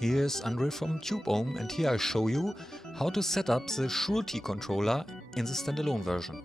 Here's Andre from TubeOhm and here I show you how to set up the Shruthi controller in the standalone version.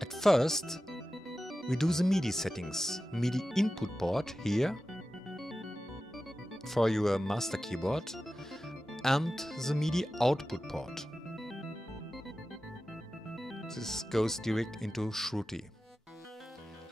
At first, we do the MIDI settings. MIDI input port here for your master keyboard and the MIDI output port. This goes direct into Shruthi.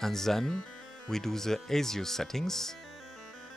And then we do the ASIO settings.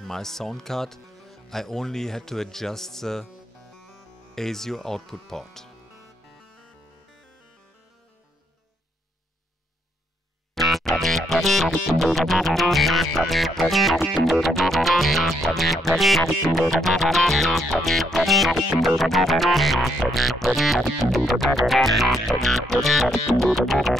On my sound card I only had to adjust the ASIO output port.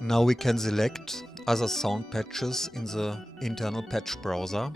Now we can select other sound patches in the internal patch browser.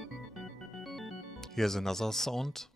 Here's another sound.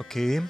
Okay,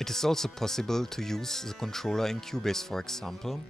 it is also possible to use the controller in Cubase for example.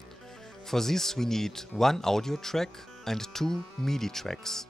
For this we need one audio track and two MIDI tracks.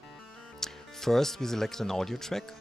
First we select an audio track,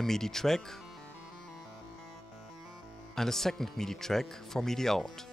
a MIDI track and a second MIDI track for MIDI out.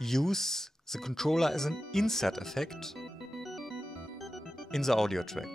Use the controller as an inset effect in the audio track.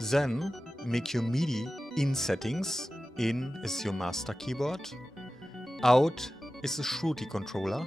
Then make your MIDI in settings. In is your master keyboard. Out is the Shruthi controller.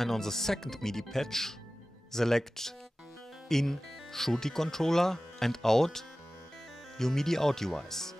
And on the second MIDI patch, select in Shruthi controller and out your MIDI out device.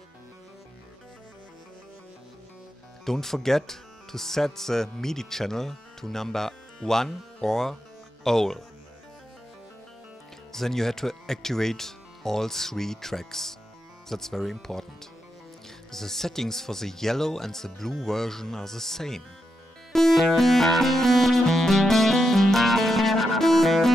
Don't forget to set the MIDI channel to number 1 or all. Then you have to activate all three tracks. That's very important. The settings for the yellow and the blue version are the same.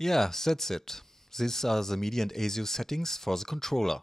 Yeah, that's it. These are the MIDI and ASIO settings for the controller.